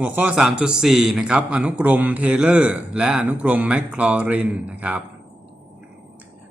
หัวข้อ 3.4 นะครับ อนุกรมเทเลอร์ และอนุกรมแมคคลอรินนะครับ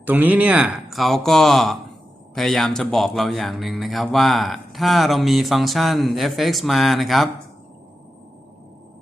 ตรงนี้เนี่ยเขาก็พยายามจะบอกเราอย่างหนึ่งนะครับว่าถ้าเรามีฟังก์ชัน f(x) มานะครับ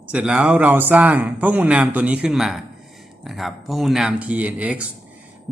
เสร็จแล้วเราสร้างพหูนามตัวนี้ขึ้นมานะครับพหูนาม tnx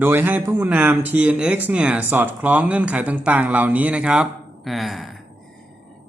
โดยให้พหูนาม tnx เนี่ยสอดคล้องเงื่อนไขต่างๆ เหล่านี้นะครับอ่า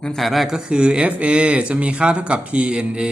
งื่อนไขแรกก็คือ fa จะมีค่าเท่ากับ pna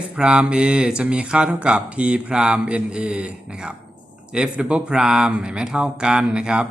f prime a จะมีค่าเท่ากับ t prime na นะครับ f double prime เห็นไหมเท่ากันนะครับ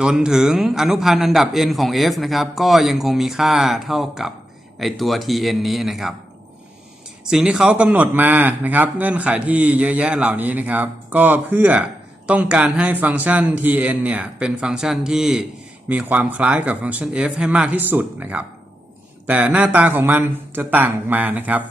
จนถึงอนุพันธ์อันดับ n ของ f นะครับ ก็ยังคงมีค่าเท่ากับไอตัว tn นี้นะครับ สิ่งที่เขากำหนดมานะครับ เงื่อนไขที่เยอะแยะเหล่านี้นะครับ ก็เพื่อต้องการให้ฟังก์ชัน tn เนี่ยเป็นฟังก์ชันที่ มีความคล้ายกับฟังก์ชัน f ให้มากที่สุดนะครับ แต่หน้าตาของมันจะต่างออกมานะครับ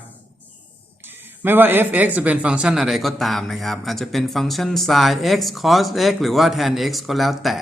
ไม่ว่า f(x) จะเป็นฟังก์ชันอะไรก็ตามนะครับ อาจจะเป็นฟังก์ชัน sin x cos x หรือว่า tan x ก็แล้วแต่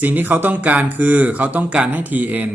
สิ่งที่เขาต้องการคือเขาต้องการให้ tn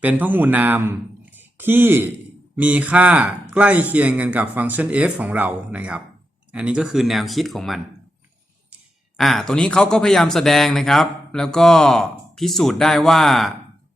เป็นพหูนามที่มีค่าใกล้เคียงกันกับฟังก์ชัน f ของเรานะครับ อันนี้ก็คือแนวคิดของมัน อ่าตัวนี้เขาก็พยายามแสดงนะครับ แล้วก็ พิสูจน์ได้ว่า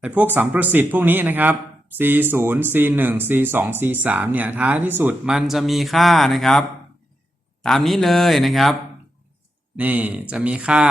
ไอ้พวกสัมประสิทธิ์พวกนี้นะครับ C0 C1 C2 C3 เนี่ยท้ายที่สุดมันจะมีค่านะครับ ตามนี้เลยนะครับ นี่จะมีค่า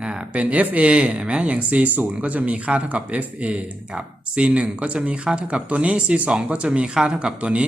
อ่าเป็น FA เห็นไหมอย่าง C0 ก็จะมีค่าเท่ากับ FA นะครับ C1 ก็จะมีค่าเท่ากับตัวนี้ C2 ก็จะมีค่าเท่ากับตัวนี้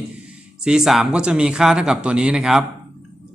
C3 ก็จะมีค่าเท่ากับตัวนี้นะครับ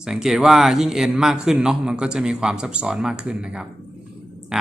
สังเกตว่ายิ่ง n มากขึ้นเนาะมันก็จะมีความซับซ้อนมากขึ้นนะครับ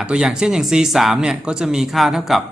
ตัวอย่างเช่นอย่าง C3 เนี่ยก็จะมีค่าเท่ากับ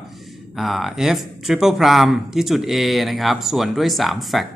f triple prime ที่จุด A นะครับ ส่วนด้วย3 fact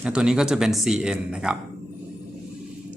และตัวนี้ก็จะเป็น cn นะครับ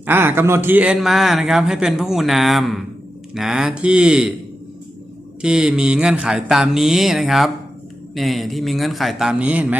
อ่ากำหนด tn มานะครับให้เป็นพหูนามนะที่ที่มีเงื่อนไขตามนี้นะครับนี่ที่มีเงื่อนไขตามนี้เห็นไหม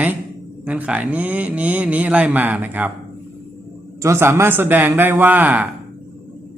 เงื่อนไขนี้นี้นี้ไล่มานะครับ จนสามารถแสดงได้ว่า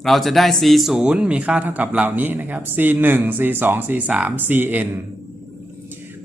เราจะได้ c0 มีค่าเท่ากับเหล่านี้นะครับ c1 c2 c3 cn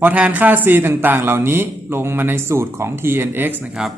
พอแทนค่า c ต่างๆ เหล่านี้ลงมาในสูตรของ tnx นะครับ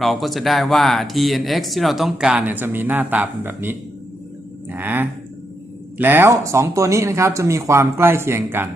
เราก็จะได้ว่า tnx ที่เราต้องการเนี่ยจะมีหน้าตาเป็นแบบนี้นะแล้ว 2 ตัวนี้นะครับจะมีความใกล้เคียงกัน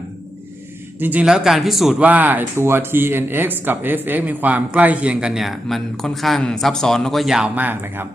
จริงๆแล้วการพิสูจน์ว่าตัว tnx กับ fx มีความใกล้เคียงกันเนี่ยมันค่อนข้างซับซ้อนแล้วก็ยาวมากนะครับ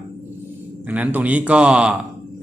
ดังนั้นตรงนี้ก็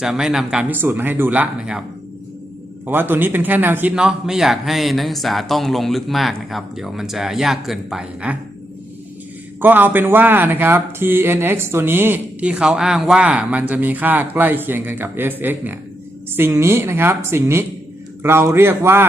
จะไม่นำการพิสูจน์มาให้ดูละนะครับ เพราะว่าตัวนี้เป็นแค่แนวคิดเนาะไม่อยากให้นักศึกษาต้องลงลึกมากนะครับ เดี๋ยวมันจะยากเกินไปนะ ก็เอาเป็นว่านะครับ tnx ตัวนี้ที่เขาอ้างว่ามันจะมีค่าใกล้เคียงกันกับ fx เนี่ยสิ่งนี้นะครับสิ่งนี้เราเรียกว่า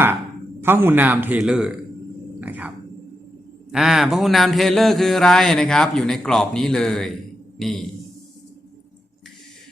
พหูนามเทเลอร์นะครับอ่าพหูนามเทเลอร์คืออะไรนะครับ อยู่ในกรอบนี้เลยนี่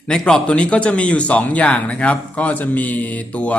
ในกรอบตัวนี้ก็จะมีอยู่ 2 อย่างนะครับ ก็จะมีตัว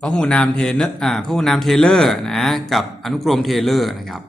พหูนามเทเลอร์อ่าพหูนามเทเลอร์นะกับอนุกรมเทเลอร์นะครับ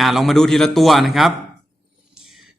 อ่าลองมาดูทีละตัวนะครับ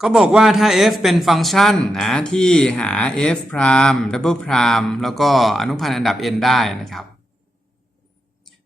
ก็บอกว่าถ้า f เป็นฟังก์ชันนะที่หา f prime double prime แล้วก็อนุพันธ์อันดับ n ได้นะครับ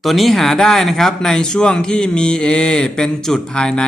ตัวนี้หาได้นะครับในช่วงที่มี a เป็นจุดภายใน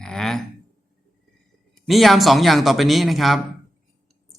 นะนิยาม 2 อย่างต่อไปนี้นะครับ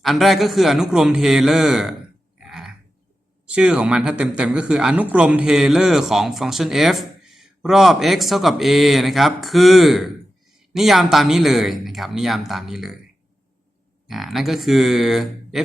อันแรกก็คืออนุกรมเทเลอร์ชื่อของมันถ้าเต็มๆก็คืออนุกรมเทเลอร์ของฟังก์ชัน f รอบ x เท่ากับ a นะครับ คือ นิยามตามนี้เลยนะครับ นิยามตามนี้เลยนั่นก็คือ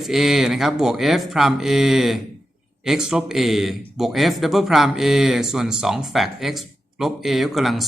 fa นะครับ บวก f prime a x ลบ a บวก f double prime a ส่วน2 fac x ลบ a ยกกำลัง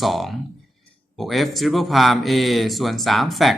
2บวก f triple prime a ส่วน3 fac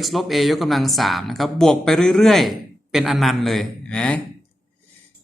x ลบ a ยกกำลัง3นะครับ บวกไปเรื่อยๆ เป็นอนันต์เลยเห็นไหม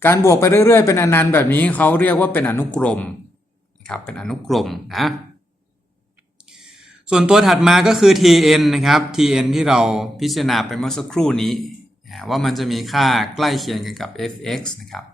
การบวกไปเรื่อยๆ เป็นอนันต์แบบนี้เขาเรียกว่าเป็นอนุกรมนะครับ เป็นอนุกรมนะ ส่วนตัวถัดมาก็คือ tn นะครับ tn ที่เราพิจารณาไปเมื่อสักครู่นี้ว่ามันจะมีค่าใกล้เคียงกันกับ fx นะครับ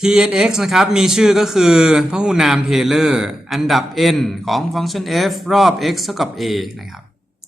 tnx นะครับ มีชื่อก็คือพหูนามเทเลอร์ อันดับ n ของฟังก์ชัน f รอบ x เท่ากับ a นะครับ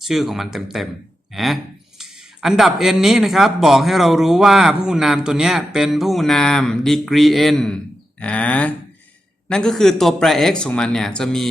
ชื่อของมันเต็มๆนะอันดับ n นี้นะครับบอกให้เรารู้ว่าพหูนามตัวนี้เป็นพหูนาม degree n นะนั่นก็คือตัวแปร x ของมันเนี่ยจะมี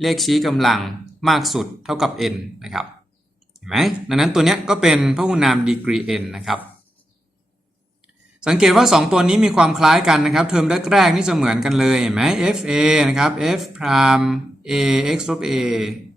เลขชี้กำลังมากสุดเท่ากับ n นะครับเห็นไหมดังนั้นตัวเนี้ยก็เป็นพหุนามดีกรี n นะครับสังเกตว่า 2 ตัวนี้มีความคล้ายกันนะครับ เทอมแรกๆนี่จะเหมือนกันเลยเห็นไหม f a นะครับ f prime a x ลบ a อ่า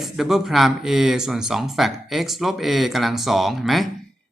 f double prime a ส่วน2 fact x ลบ a กำลัง2เห็นไหม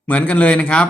เหมือนกันเลยนะครับ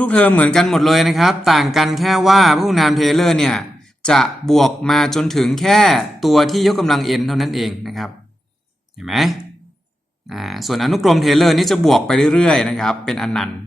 ทุกๆเทอมเหมือนกันหมดเลยนะครับ ต่างกันแค่ว่าพหุนามเทเลอร์เนี่ยจะบวกมาจนถึงแค่ตัวที่ยกกำลัง n เท่านั้นเองนะครับ เห็นไหมส่วนอนุกรมเทเลอร์นี่จะบวกไปเรื่อยๆนะครับ เป็นอนันต์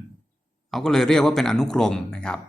เขาก็เลยเรียกว่าเป็นอนุกรมนะครับ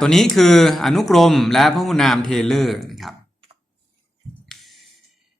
ตัวนี้คืออนุกรมและพหุนามเทเลอร์นะครับ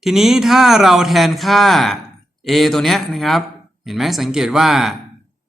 ทีนี้ถ้าเราแทนค่า a ตัวเนี้ยนะครับ เห็นไหมสังเกตว่า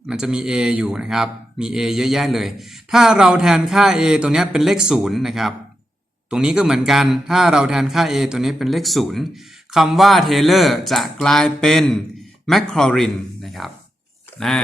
มันจะมี a อยู่นะครับ มี a เยอะแยะเลย ถ้าเราแทนค่า a ตัวเนี้ยเป็นเลขศูนย์นะครับ ตรงนี้ก็เหมือนกัน ถ้าเราแทนค่า a ตัวนี้เป็นเลขศูนย์คำว่า Taylor จะกลายเป็น Maclaurin นะครับน่า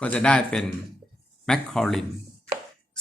ก็จะได้เป็น Maclaurin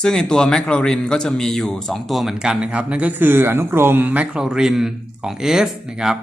ซึ่งในตัว Maclaurin ก็จะมีอยู่ 2 ตัวเหมือนกันนะครับ นั่นก็คืออนุกรม Maclaurin ของ F นะครับ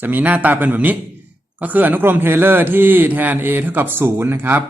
จะมีหน้าตาเป็นแบบนี้ ก็คืออนุกรมเทเลอร์ที่แทน a เท่ากับ 0 นะครับ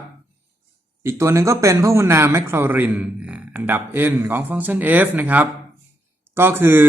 อีกตัวหนึ่งก็เป็นพหุนามแมคลอรินอันดับ n ของฟังก์ชัน f นะครับ ก็คือ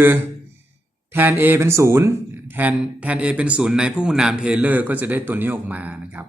แทน a เป็น 0 แทนแทน a เป็น 0 ในพหุนามเทเลอร์ก็จะได้ตัวนี้ออกมานะครับ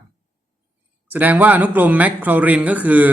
แสดงว่าอนุกรมแมคคลอรินก็คือ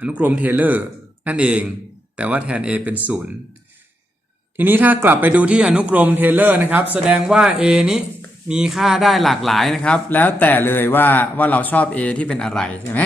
อนุกรมเทเลอร์ นั่นเอง แต่ว่าแทน a เป็น0ทีนี้ถ้ากลับไปดูที่อนุกรมเทเลอร์นะครับ แสดงว่า a นี้มีค่าได้หลากหลายนะครับ แล้วแต่เลยว่าว่าเราชอบ a ที่เป็นอะไรใช่ไหม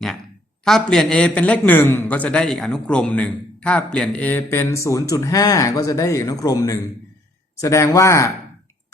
เนี่ยถ้าเปลี่ยน a เป็นเลขหนึ่งก็จะได้อีกอนุกรมหนึ่งถ้าเปลี่ยน a เป็น 0.5 ก็จะได้อีกอนุกรมหนึ่งแสดงว่า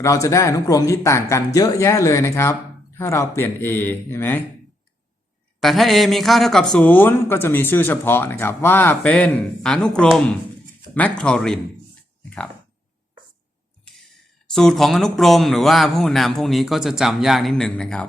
เราจะได้อนุกรมที่ต่างกันเยอะแยะเลยนะครับ ถ้าเราเปลี่ยน a ใช่ไหม แต่ถ้า a มีค่าเท่ากับ 0 ก็จะมีชื่อเฉพาะนะครับว่าเป็นอนุกรมแมคคลอรินนะครับสูตรของอนุกรมหรือว่าพหุนามพวกนี้ก็จะจำยากนิดหนึ่งนะครับ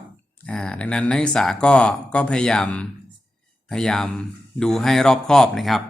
ดังนั้นนักศึกษาก็ก็พยายามพยายามดูให้รอบครอบนะครับ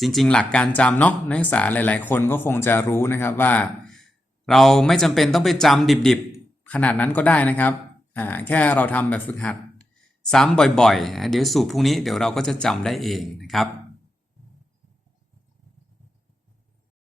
จริง ๆ หลักการจำเนาะนักศึกษาหลาย ๆ คนก็คงจะรู้นะครับว่า เราไม่จำเป็นต้องไปจำดิบๆ ขนาดนั้นก็ได้นะครับแค่เราทำแบบฝึกหัด ซ้ำบ่อยๆ เดี๋ยวสูตรพวกนี้เดี๋ยวเราก็จะจำได้เองนะครับ